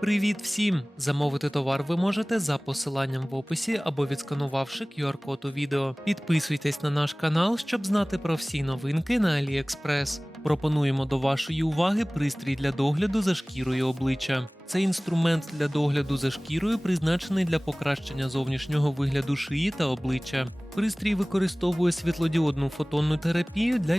Привіт всім! Замовити товар ви можете за посиланням в описі або відсканувавши QR-код у відео. Підписуйтесь на наш канал, щоб знати про всі новинки на AliExpress. Пропонуємо до вашої уваги пристрій для догляду за шкірою обличчя. Це інструмент для догляду за шкірою, призначений для покращення зовнішнього вигляду шиї та обличчя. Пристрій використовує світлодіодну фотонну терапію для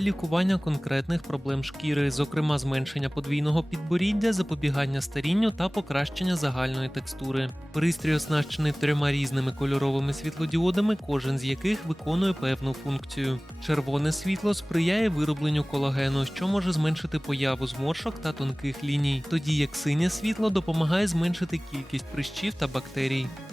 лікування конкретних проблем шкіри, зокрема зменшення подвійного підборіддя, запобігання старінню та покращення загальної текстури. Пристрій оснащений трьома різними кольоровими світлодіодами, кожен з яких виконує певну функцію. Червоне світло сприяє виробленню колагену, що може зменшити появу зморшок та тонких ліній, тоді як синє світло допомагає зменшити кількість прищів та бактерій.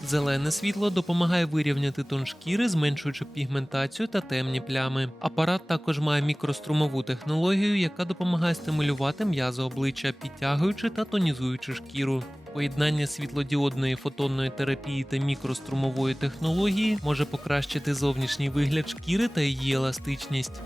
Зелене світло допомагає вирівняти тон шкіри, зменшуючи пігментацію та темні плями. Апарат також має мікрострумову технологію, яка допомагає стимулювати м'язи обличчя, підтягуючи та тонізуючи шкіру. Поєднання світлодіодної фотонної терапії та мікрострумової технології може покращити зовнішній вигляд шкіри та її еластичність.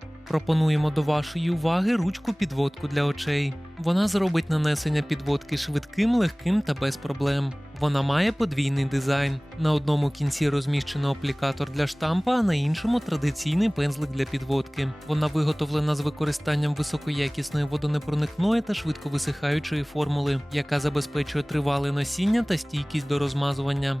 Пропонуємо до вашої уваги ручку підводку для очей. Вона зробить нанесення підводки швидким, легким та без проблем. Вона має подвійний дизайн. На одному кінці розміщено аплікатор для штампа, а на іншому традиційний пензлик для підводки. Вона виготовлена з використанням високоякісної водонепроникної та швидковисихаючої формули, яка забезпечує тривале носіння та стійкість до розмазування.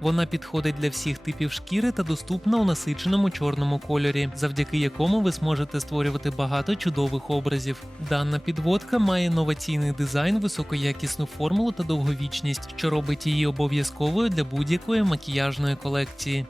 Вона підходить для всіх типів шкіри та доступна у насиченому чорному кольорі, завдяки якому ви зможете створювати багато чудових образів. Дана підводка має інноваційний дизайн, високоякісну формулу та довговічність, що робить її обов'язковою для будь-якої макіяжної колекції.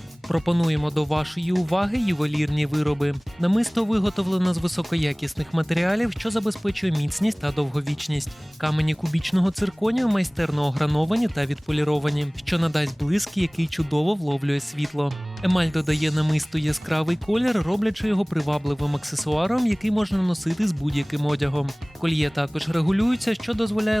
Пропонуємо до вашої уваги ювелірні вироби. Намисто виготовлено з високоякісних матеріалів, що забезпечує міцність та довговічність. Камені кубічного цирконію майстерно ограновані та відполіровані, що надасть блиск, який чудово вловлює світло. Емаль додає намисту яскравий колір, роблячи його привабливим аксесуаром, який можна носити з будь-яким одягом. Кольє також регулюється, що дозволяє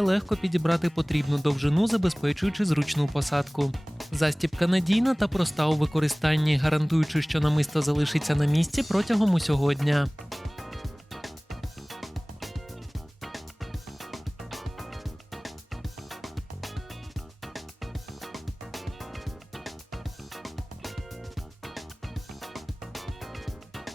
легко підібрати потрібну довжину, забезпечуючи зручну посадку. Застібка надійна та проста у використанні, гарантуючи, що намисто залишиться на місці протягом усього дня.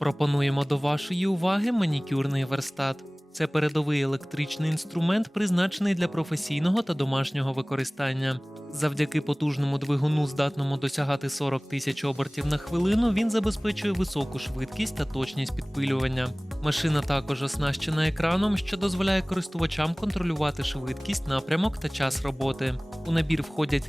Пропонуємо до вашої уваги манікюрний верстат. Це передовий електричний інструмент, призначений для професійного та домашнього використання. Завдяки потужному двигуну, здатному досягати 40 тисяч обертів на хвилину, він забезпечує високу швидкість та точність підпилювання. Машина також оснащена екраном, що дозволяє користувачам контролювати швидкість, напрямок та час роботи. У набір входять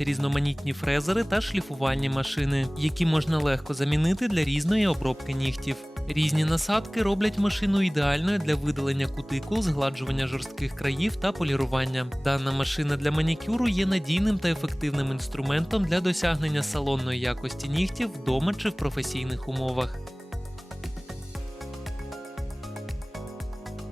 різноманітні фрезери та шліфувальні машини, які можна легко замінити для різної обробки нігтів. Різні насадки роблять машину ідеальною для видалення кутикул, згладжування жорстких країв та полірування. Дана машина для манікюру є надійним та ефективним інструментом для досягнення салонної якості нігтів вдома чи в професійних умовах.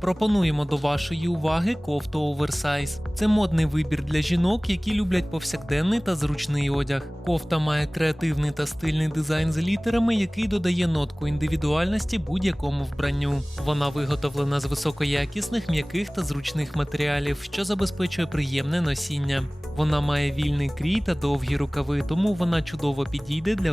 Пропонуємо до вашої уваги кофту оверсайз. Це модний вибір для жінок, які люблять повсякденний та зручний одяг. Кофта має креативний та стильний дизайн з літерами, який додає нотку індивідуальності будь-якому вбранню. Вона виготовлена з високоякісних, м'яких та зручних матеріалів, що забезпечує приємне носіння. Вона має вільний крій та довгі рукави, тому вона чудово підійде для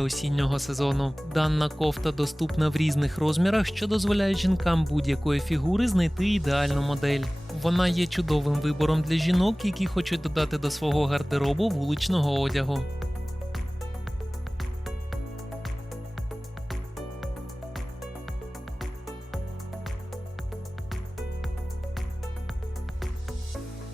осіннього сезону. Дана кофта доступна в різних розмірах, що дозволяє жінкам будь-якої фігури знайти ідеальну модель. Вона є чудовим вибором для жінок, які хочуть додати до свого гардеробу вуличного одягу.